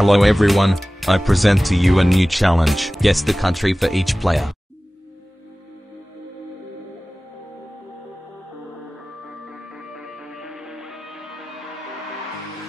Hello everyone, I present to you a new challenge. Guess the country for each player.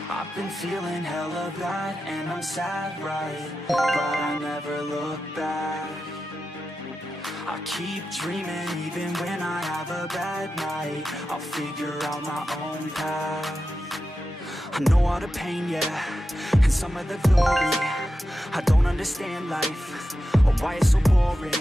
I've been feeling hella bad and I'm sad, right? But I never look back. I keep dreaming even when I have a bad night. I'll figure out my own path. I know all the pain, yeah, and some of the glory. I don't understand life or why it's so boring.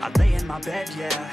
I lay in my bed, yeah,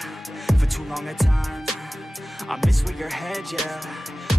for too long at times. I miss where your head, yeah,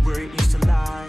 where it used to lie.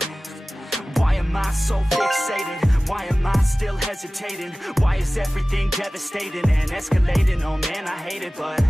Why am I so fixated? Why am I still hesitating? Why is everything devastating and escalating? Oh man, I hate it, but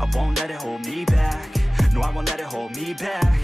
I won't let it hold me back. No, I won't let it hold me back.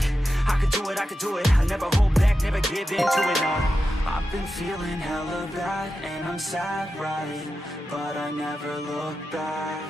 I could do it, I could do it. I never hold back, never give in to it. all I've been feeling hella bad and I'm sad, right? But I never look back.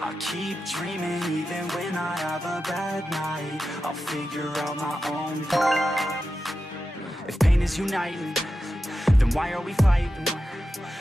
I keep dreaming even when I have a bad night. I'll figure out my own path. If pain is uniting, then why are we fighting?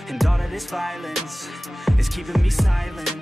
And all of this violence is keeping me silent.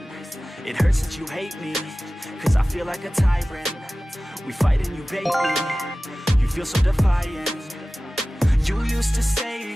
It hurts that you hate me, cause I feel like a tyrant. We fight and you bait me, you feel so defiant. You used to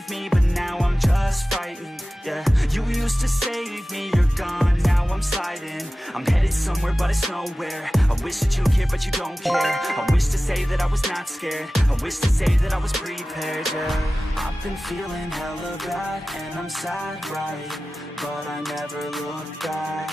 save me, but now I'm just frightened Yeah, you used to save me, you're gone, now I'm sliding. I'm headed somewhere, but it's nowhere. I wish that you cared, but you don't care. I wish to say that I was not scared. I wish to say that I was prepared, yeah. I've been feeling hella bad, and I'm sad, right? But I never look back.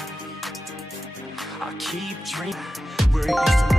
I keep dreaming where it used to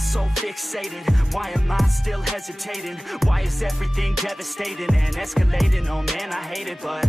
so fixated? Why am I still hesitating? Why is everything devastating and escalating? Oh man, I hate it, but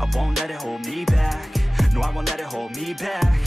I won't let it hold me back. No, I won't let it hold me back.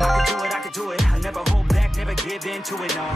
I could do it, I could do it. I never hold back, never give in to it, no.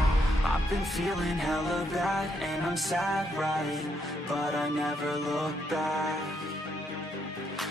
I've been feeling hella bad and I'm sad, right? But I never look back.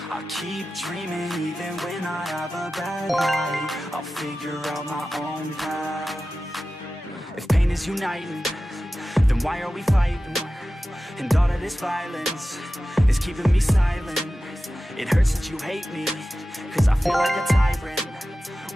I keep dreaming even when I have a bad night. I'll figure out my own path. Is uniting, then why are we fighting? And all of this violence is keeping me silent. It hurts that you hate me, cause I feel like a tyrant.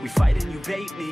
We fight and you bait me,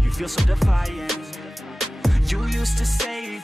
you feel so defiant. You used to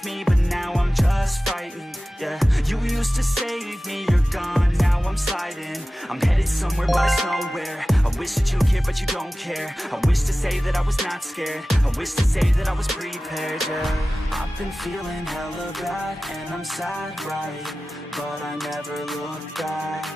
save me, but now I'm just frightened Yeah, you used to save me, you're gone, now I'm sliding. I'm headed somewhere, but it's nowhere. I wish that you cared, but you don't care. I wish to say that I was not scared. I wish to say that I was prepared, yeah. I've been feeling hella bad, and I'm sad, right? But I never look back.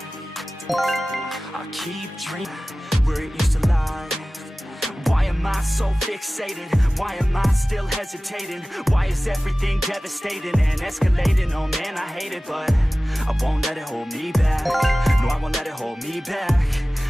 I keep dreaming where it used to lie. Am I so fixated? Why am I still hesitating? Why is everything devastating and escalating? Oh man, I hate it, but I won't let it hold me back. No, I won't let it hold me back.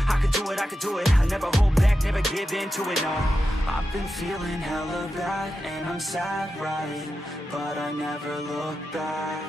I could do it, I could do it. I never hold back, never give in to it, no. I've been feeling hella bad and I'm sad, right? But I never look back.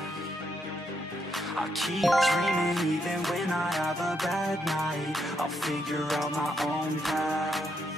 I keep dreaming even when I have a bad night. I'll figure out my own path.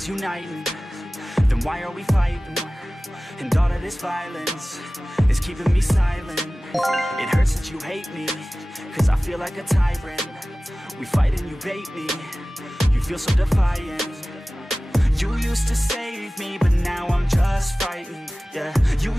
Is uniting, then why are we fighting? And all of this violence is keeping me silent. It hurts that you hate me, cause I feel like a tyrant. We fight and you bait me, you feel so defiant. You used to save me, but now I'm just frightened, Yeah,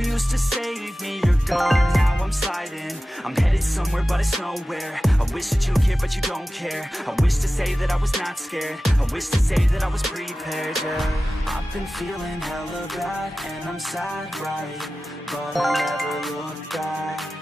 used to save me, you're gone, now I'm sliding. I'm headed somewhere, but it's nowhere. I wish that you cared, but you don't care. I wish to say that I was not scared. I wish to say that I was prepared, yeah. I've been feeling hella bad, and I'm sad, right? But I never look back.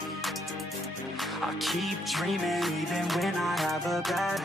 I keep dreaming even when I have a bad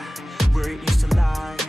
where it used to lie.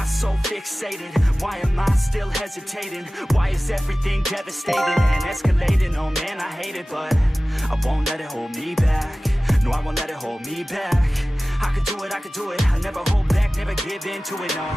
I so fixated? Why am I still hesitating? Why is everything devastating and escalating? Oh man, I hate it, but I won't let it hold me back. No, I won't let it hold me back. I could do it, I could do it. I never hold back, never give in to it, no.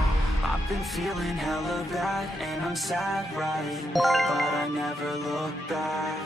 I've been feeling hella bad and I'm sad, right? But I never look back.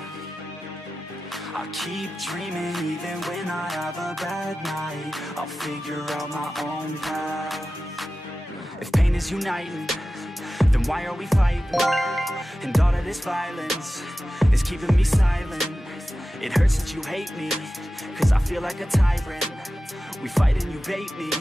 I keep dreaming even when I have a bad night. I'll figure out my own path. If pain is uniting, then why are we fighting? And all of this violence is keeping me silent. It hurts that you hate me, cause I feel like a tyrant. We fight and you bait me,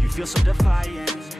you feel so defiant.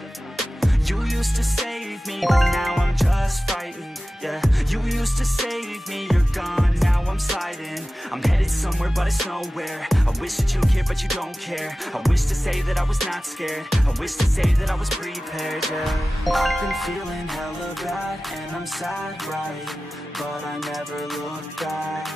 You used to save me, but now I'm just frightened Yeah, you used to save me, you're gone, now I'm sliding. I'm headed somewhere, but it's nowhere. I wish that you cared, but you don't care. I wish to say that I was not scared. I wish to say that I was prepared, yeah. I've been feeling hella bad, and I'm sad, right? But I never look back.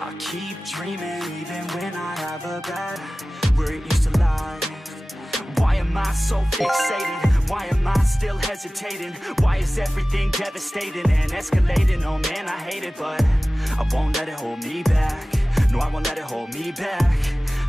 I keep dreaming even when I have a bad Where it used to lie am I so fixated? Why am I still hesitating? Why is everything devastating and escalating? Oh man, I hate it, but I won't let it hold me back No, I won't let it hold me back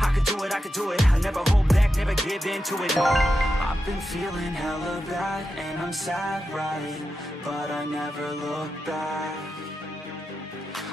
I could do it, I could do it I never hold back, never give in to it, I've been feeling hella bad and I'm sad, right? But I never look back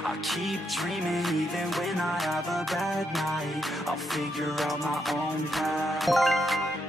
I keep dreaming even when I have a bad night I'll figure out my own path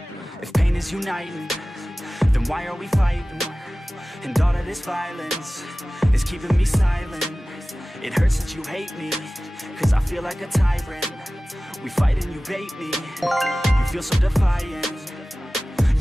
If pain is uniting, then why are we fighting? And all of this violence is keeping me silent. It hurts that you hate me, cause I feel like a tyrant. We fight and you bait me, you feel so defiant.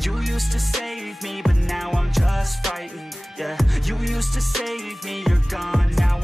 You used to save me, but now I'm just fighting Yeah, you used to save me,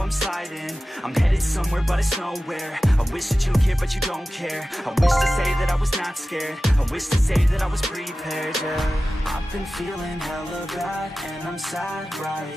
I'm sliding. I'm headed somewhere, but it's nowhere. I wish that you cared, but you don't care. I wish to say that I was not scared. I wish to say that I was prepared, yeah. I've been feeling hella bad, and I'm sad, right?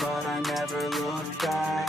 But I never look back.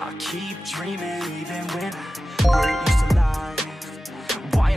I keep dreaming even when Where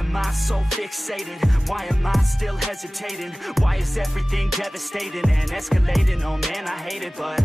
am I so fixated? Why am I still hesitating? Why is everything devastating and escalating? Oh man, I hate it, but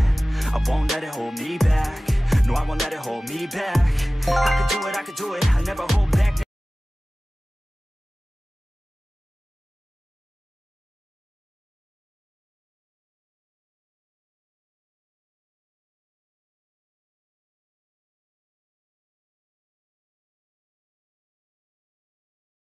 I won't let it hold me back No, I won't let it hold me back I could do it, I could do it, I never hold back